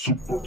Super.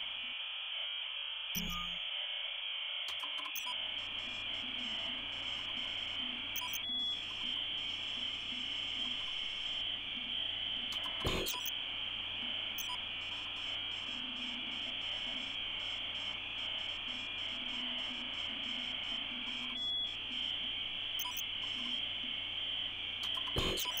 Thank you.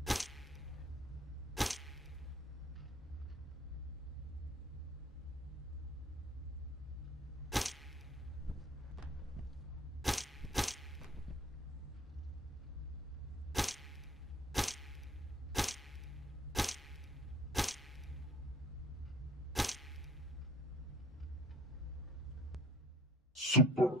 Super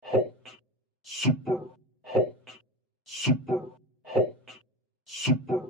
hot. Super hot. Super hot. Super